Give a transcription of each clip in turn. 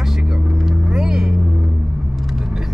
My shit go. Vroom.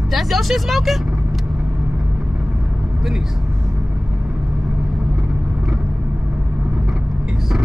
That's your shit smoking? Denise. Denise.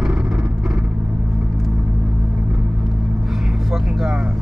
Oh, fucking God.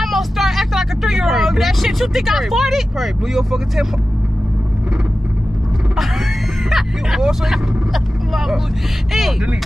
I'm gonna start acting like a three year old. That shit, you think I Probably- 40? Probably blew your fucking temper. you also. Oh, hey, Denise.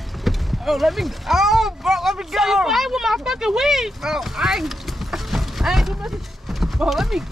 Oh, let me. Oh, bro, let me go. so you playing with my fucking wig? Oh, I. I ain't do nothing. Oh, let me.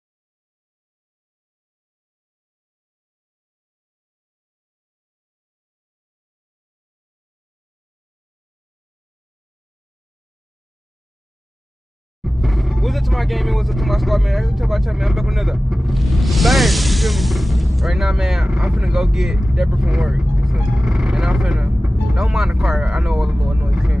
What's up to my squad, man? Me, I'm back with another bang. You feel me? Right now, man, I'm finna go get Deborah from work. You feel me? And I'm finna, don't mind the car. I know all the little noise, you?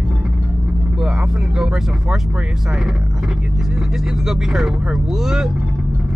But I'm finna go spray some fart spray inside. I think it's, it's either gonna be her her wood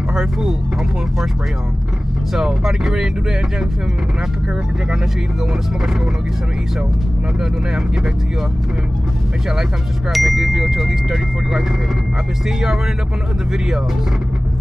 or her food. I'm putting fart spray on. So, I'm about to get ready and do that. You feel me? When I pick her up a drink, I know she either gonna wanna smoke or she gonna get something to eat. So, when I'm done doing that, I'm gonna get back to y'all. Make sure y'all like, comment, subscribe, make this video to at least 30, 40 likes. I've been seeing y'all running up on the other videos.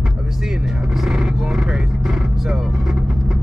I've been seeing it. I've been seeing you going crazy. So,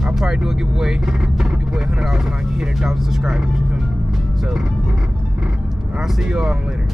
I'll probably do a giveaway, give away $100 when I hit a thousand subscribers. You feel me? So, I'll see y'all later.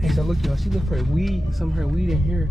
Hey, so look, y'all. She left her weed, some of her weed in here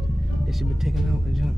she been taking out and jump.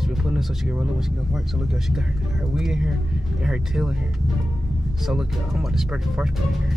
She been putting it so she can roll it when she go to work. So look, y'all. She got her, her weed in here and her tail in here. So look, y'all. I'm about to spray the fart spray in here.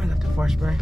I got the fart spray.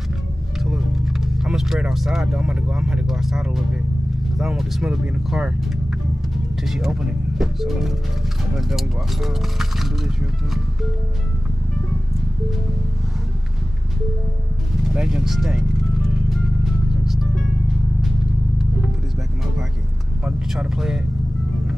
So look, I'm gonna spray it outside though. I'm gonna go. I'm gonna go outside a little bit because I don't want the smell to be in the car till she open it. So I'm gonna go outside and do this real quick. That junk stink. Try to play it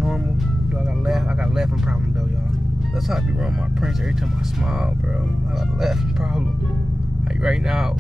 normal. Yo, I got laugh. I got a laughing problem though, y'all. That's how I be running my pranks every time I smile, bro. I got a laughing problem. Like right now.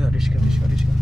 How this shit go, this shit go, this shit go.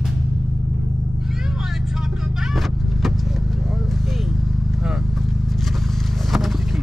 Huh?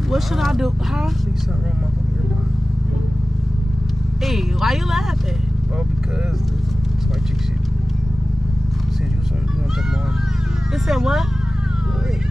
What should I do? Huh? See something wrong my fucking earbud. Hey, why you laughing? Well, because this white chick shit. Said you was on, you want to take my arm. It said what? Wait.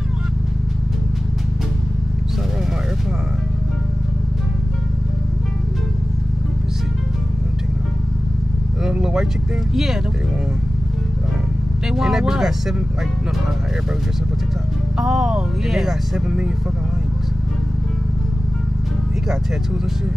Something wrong with my AirPod. Let's see. I'm taking it off. The little white chick thing? Yeah, the, They won. Um, they and want that bitch got seven, like, no, no, uh, everybody was dressing up on TikTok. oh, yeah. And they got seven million fucking likes. He got tattoos and shit.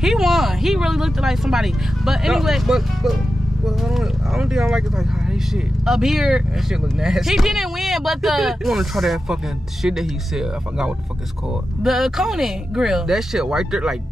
He won. He really looked like somebody. But No, anyway, but, but, well, I don't, I don't think I like it like high shit. a beard. That shit look nasty. He didn't win, but the You wanna try that fucking shit that he said? I forgot what the fuck it's called. the Conan grill. That shit right there, like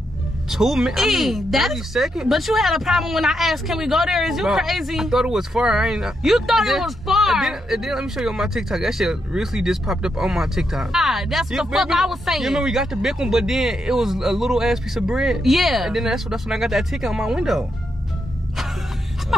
two minutes. I mean, that's- 30 seconds. But you had a problem when I asked, "Can we go there? Is you crazy? I thought it was far. I ain't. you thought And it was far. And then, and then let me show you on my TikTok. That shit recently just popped up on my TikTok. ah, that's the fuck I was saying. You remember we got the big one, but then it was a little ass piece of bread. yeah. And then that's what that's when I got that ticket on my window.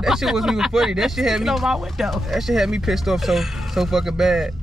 That shit wasn't even funny. That shit had me. my window. That shit had me pissed off so so fucking bad.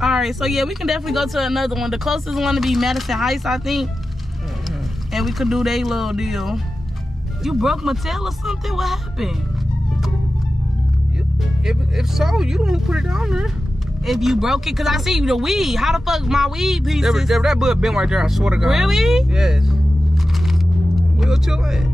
All right, so yeah, we can definitely go to another one. The closest one to be Madison Heights, I think, Mhm. and we could do their little deal. You broke my tail or something? What happened? You, if if so, you don't put it down there. If you broke it, cause I see the weed. How the fuck my weed pieces? That, that, that bud been right there. I swear to God. Really? Yes. We'll chill at.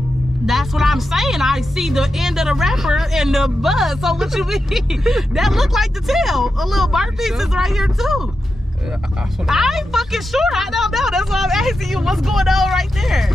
That's what I'm saying. I see the end of the wrapper and the buzz. So what you mean? that look like the tail. A little burnt piece is right here too. Uh, I, I, ain't fucking sure. I don't know. That's why I'm asking you what's going on right there.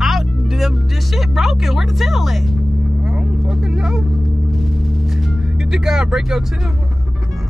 I, the, the shit broken. Where the tail at? I don't fucking know. You think I'll break your tail?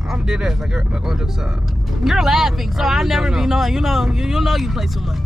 I'm dead ass, like, like on the side. You're laughing, so I I, never don't be know. knowing. You know, you, you know you play too much.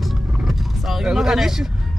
So you know how that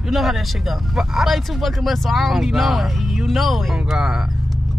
you, you- know how that shit go. But I- play too fucking much, so I don't Oh, be God. knowing. You know it, Oh God.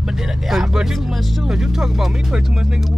but then again, I Cause, play but you, too much too. Cause you talk about me play too much, nigga.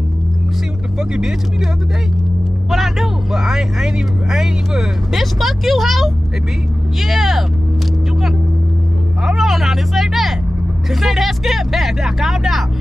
You see what the fuck you did to me the other day? What I do? But I, ain't- I ain't even, I ain't even. Bitch, fuck you, hoe. They beat. Yeah. You can Hold on now, this ain't that. This ain't that scared back. Now calm down.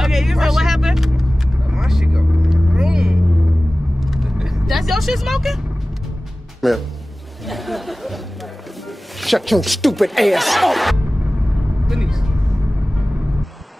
Okay, you said what happened? My shit go. Vroom. That's your shit smoking? Yeah. Shut your stupid ass up.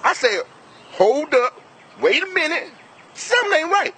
I said, hold up, wait a minute, something ain't right.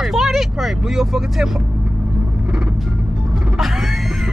Shit, you think I Right, farted? Right, blew your fucking temper.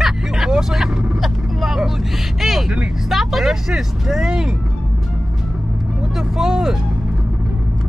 you also Well, uh, hey, Denise. stop That fucking. shit stink. What the fuck?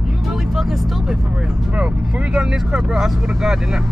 You really fucking stupid for real. Bro, before you got in this car, bro, I swear to God, did not.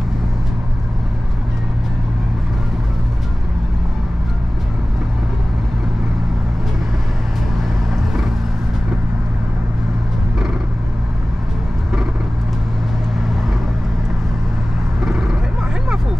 Hey, my, hey, my food.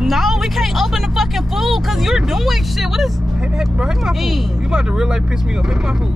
No, we can't open the fucking food because you're doing shit. What is. Hey, hey, bro, hey, my food. Mm. You about to real life piss me off. Hey, my food.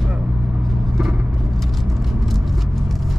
Bro,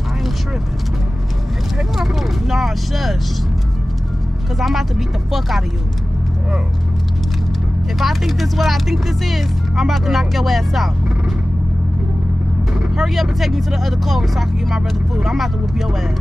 I ain't tripping. hey, hey, my food. Nah, shush. Because I'm about to beat the fuck out of you. Bro. If I think this is what I think this is, I'm about to knock your ass out. Hurry up and take me to the other clover so I can get my brother food. I'm about to whoop your ass.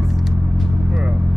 Bro.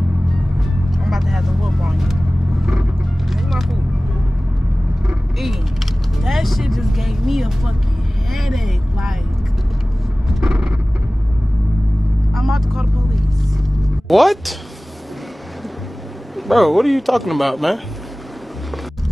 I'm about to have the whoop on you. Hey, my food. E, that shit just gave me a fucking headache. Like, I'm about to call the police. What? Bro, what are you talking about, man?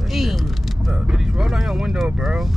E, Bro, did he roll down your window, bro?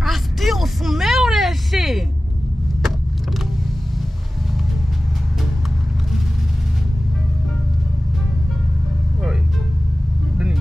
I still smell that shit. Right. Denise.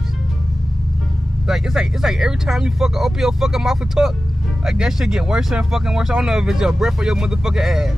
Like it's like it's like every time you fucking open your fucking mouth and talk, like that shit get worse and fucking worse. I don't know if it's your breath or your motherfucking ass.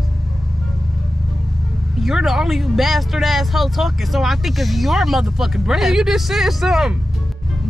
You're the only bastard asshole talking, so I think it's your motherfucking breath. Man, you just said something.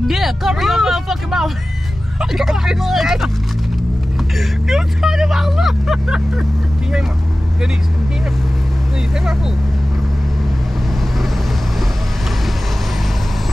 yeah, cover your motherfucking mouth. You talking about love. Can you hear my Denise? Can you take my food.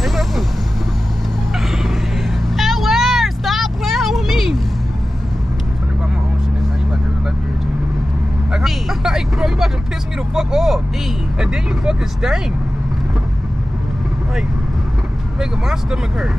Take my food. That word, stop playing with me. About my own shit time. You about to real life irritate me. Like, bro, you about to piss me the fuck off. E, And then you fucking sting. Like, making my stomach hurt.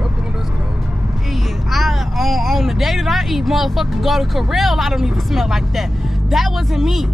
Rub the windows closed. E, I on, on the day that I eat, motherfucker, go to Corral, I don't even smell like that. That wasn't me.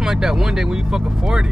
It's like that one day when you fucking 40.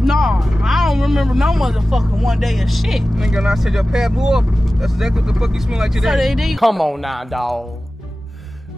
No, I don't remember no motherfucking one day of shit. Nigga, and I said your pad blew off. That's exactly what the fuck you smell like So today. they, they Come on now, dog.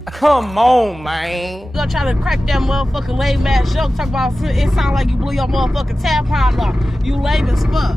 Come on, man. You gonna try to crack that motherfucking lame ass joke. Talk about it sound like you blew your motherfucking tampon off. You lame as fuck.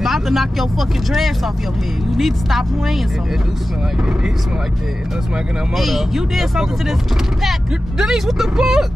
About to knock your fucking dress off your head. You need to stop playing it, so it do smell like it. It smell like that. It don't smell like no. Hey, you did something to this fuck- pack. You- Denise, what the fuck?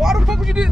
Why the fuck would you do?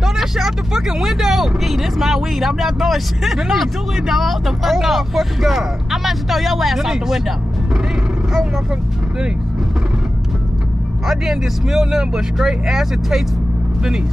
Throw that shit out the fucking window. Hey, this my weed. I'm not throwing shit out the window. What the fuck Oh up? my fucking god. I'm about to throw your ass out the window. Denise, Oh my fucking Denise. I didn't just smell nothing but straight acid taste. Denise,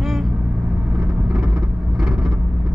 Hmm.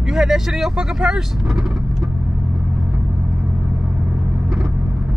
you had that shit in your fucking purse?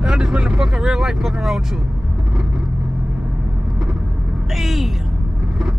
I'm just running fucking real life fucking around with you.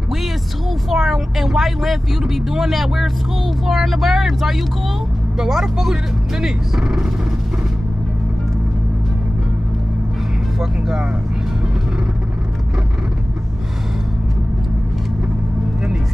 We is too far in, in White Land for you to be doing that. We're too far in the burbs. Are you cool? But why the fuck would you do Denise? Fucking God. Denise,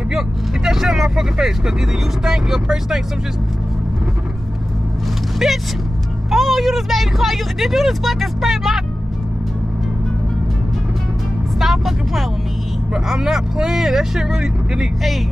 if you get that shit on my fucking face, cause either you stink, your purse stinks, some shit. Bitch! Oh, you just made me call you. Did you just fucking spray my. Stop fucking playing with me. E. Bro, I'm not playing. That shit really. Denise. Hey.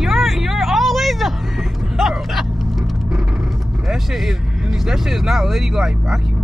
You're you're always Bro. That shit is. That shit is not ladylike. I keep.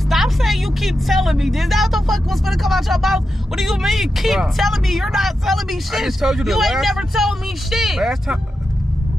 Stop saying you keep telling me. Is that what the fuck was gonna come out your mouth? What do you mean? Keep Bruh. telling me you're not telling me shit. I just told you the You ain't last- never told me shit. Last time.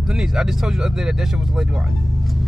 Denise, I just told you the other day that that shit was ladylike.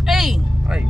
Hey, Like.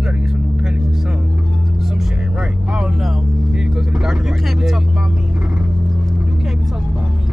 You gotta get some new pennies or something. Some shit ain't right. oh no. You need to go to the doctor You like can't be talking about me. You can't be talking about me.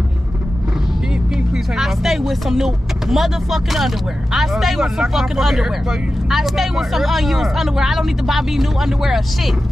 Can you, can you please hang I stay phone? with some new motherfucking underwear. I Uh, stay with some fucking underwear. everybody- I stay with some everybody. unused underwear. I don't need to buy me new underwear or shit. Can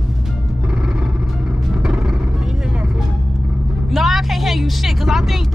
you hang my phone? No, I can't hand you shit because I think.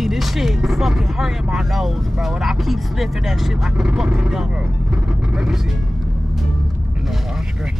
Hey, this shit fucking hurting my nose, bro. And I keep sniffing that shit like a fucking dog. Bro, let me see. No, I'm straight.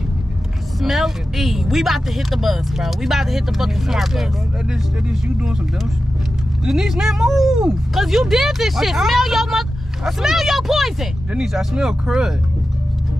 Smell oh, shit. E. We about to hit the bus, bro. We about to hit the fucking smart bus. bro. That is, that is you doing some dumb shit. Denise, man, move! Cause you did this I- shit. I- Smell your mother. I- Smell your poison. Denise, I smell crud.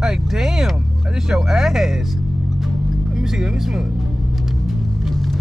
Like, damn. That is your ass. Let me see. Let me smell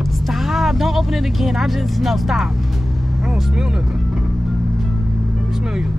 it. Stop. Don't open it again. I just no. Stop. I don't smell nothing. Let me smell you.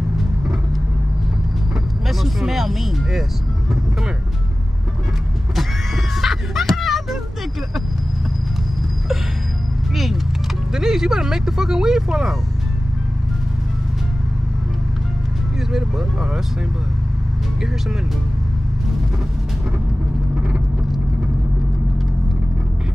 Let you smell nothing. me. Yes. Come here. Denise, you better make the fucking weed fall out. You just made a bud? Oh, that's the same bud. Give her some money.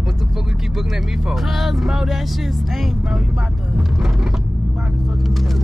What the fuck we keep looking at me for? Cause bro, that shit stink, bro. You about to, you about to fucking me up.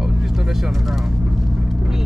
Oh, you just throw that shit on the ground. E.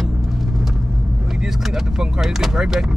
We oh, just cleaned up the fucking car. This bitch right back. You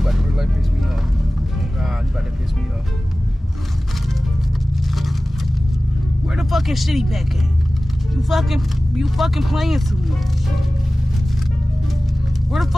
about to really piss me off. Oh God, you about to piss me off. Where the fucking shitty pack at? You fucking, you fucking playing too much.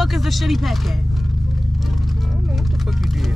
Fuck is the shitty pack at? I don't know what the fuck you did.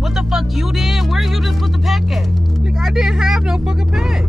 What the fuck you did? Where you just put the pack at? Nigga, I didn't have no fucking pack.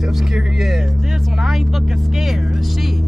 Tough scary ass. This one, I ain't fucking scared. Shit.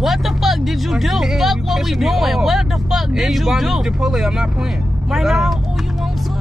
What the fuck did you Like, do? man, fuck you what we doing. off. What the fuck And did you you me do? Chipotle. I'm not playing. Right now, oh, you want some?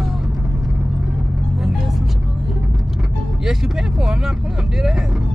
You wanna some Chipotle? Yes, you paying for. it. I'm not playing. I'm dead ass.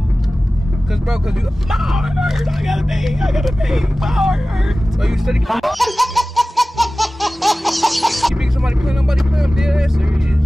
Cause bro, cause you, My heart hurt. I gotta pee. I gotta pee. My heart hurt. bro, oh, you steady. you think somebody playing? Nobody playing. Dead ass serious.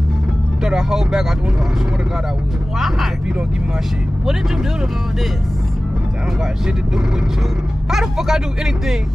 Throw that whole bag out the window. I swear to God, I will. Why? If you don't give me my shit, What did you do to all this? I don't got shit to do with you. How the fuck I do anything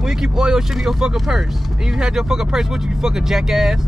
when you keep all your shit in your fucking purse and you had your fucking purse with you, you fucking jackass?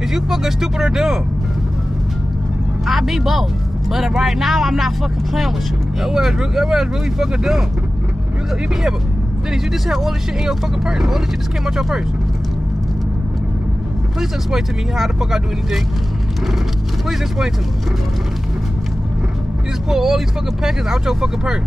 Is you fucking stupid or dumb? I be both. But right now, I'm not fucking playing with you. That was really, that was really fucking dumb. You, you be having, Dennis, you just had all this shit in your fucking purse. All this shit just came out your purse. Please explain to me how the fuck I do anything. Please explain to me. You just pull all these fucking packets out your fucking purse.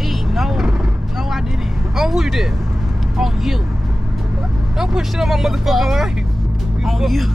E, no, no, I didn't. On who you did? On you. Don't put shit on my motherfucking life. You On fuck- you.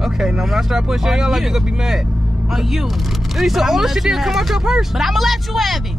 Okay, now when I start putting shit on On your life, you. you gonna be mad. On you. Then he said, all this shit didn't come out your purse. But I'm gonna let you have it.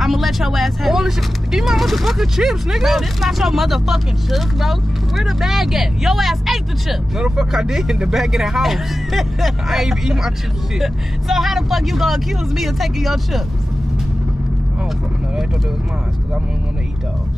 I'm gonna let your ass have All it. this shit. Give me my motherfucking chips, Bro, nigga. this not your motherfucking chips, bro. Where the bag at? Your ass ate the chip. No, the fuck I did in the back of the house. I ain't even eat my chips shit. So how the fuck you gonna accuse me of taking your chips? I don't fucking know. I thought that was mine because I'm the only one that eat dogs.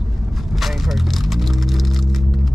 Same person.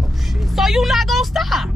Oh shit. So you not gonna stop?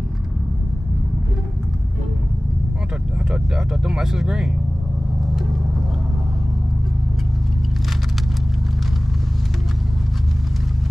Thought I thought them mice was green.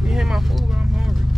You hit my food, but I'm hungry.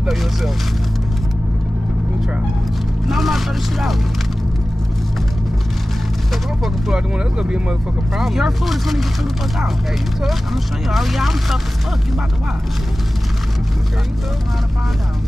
Head though yourself. Let me try. No, I'm not throwing shit out. So I fucking pull out the window, that's gonna be a motherfucking problem. Your food is gonna get through the fuck out. Hey, you tough? I'm gonna show you. Oh yeah, I'm tough as fuck. You about to watch. Okay, you tough? How to find out.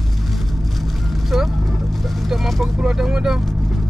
Tough? You thought motherfucker pull out that window?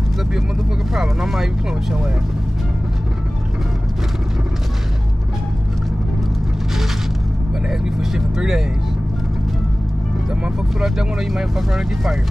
It's gonna be a motherfucking problem. I'm not even playing with your ass. Gonna ask me for shit for three days. That motherfucker pull out that window, you might fuck around and get fired.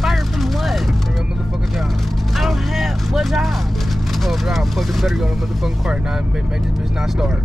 Fired from what? From your motherfucking job. I don't have what job? Pull around, put the battery on the motherfucking car, now make, make this bitch not start.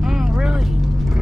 Mm, really?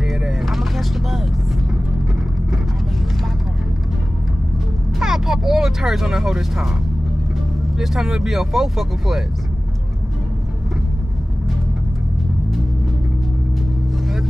Dead ass. I'm gonna catch the bus. I'm gonna use my car. I'll pop all the tires on that hoe this time. This time it'll be on four fucking flats.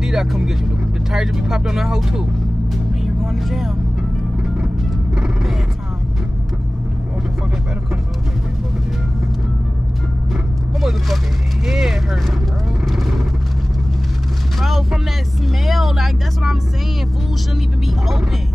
D-Dot come get you. The, the tires will be popped on that hoe too. Going to jail. Bad time. The they better come do? Take me fucking jail. My motherfucking head hurting, bro. Bro, from that smell, like that's what I'm saying. Food shouldn't even be open.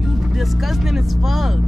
You disgusting as fuck.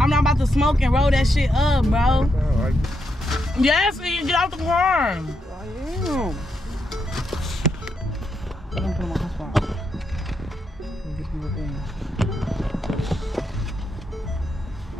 I'm not about to smoke and roll that shit up, bro. Yes, Ian, get out the car. I am.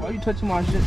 Why you touching my shit?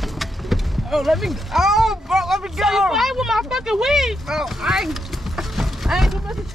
Oh, let me. Oh, bro, let me go. So you playing with my fucking weed? Oh, I ain't. I ain't supposed to.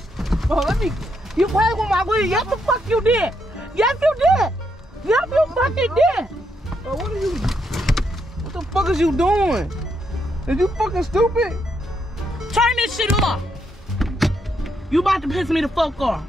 Oh, let me. You playing with my weed? Yes, the fuck you did. Yes, you did. Yes, you fucking did. Bro, what are you? What the fuck is you doing? Is you fucking stupid? Turn this shit off. You about to piss me the fuck off.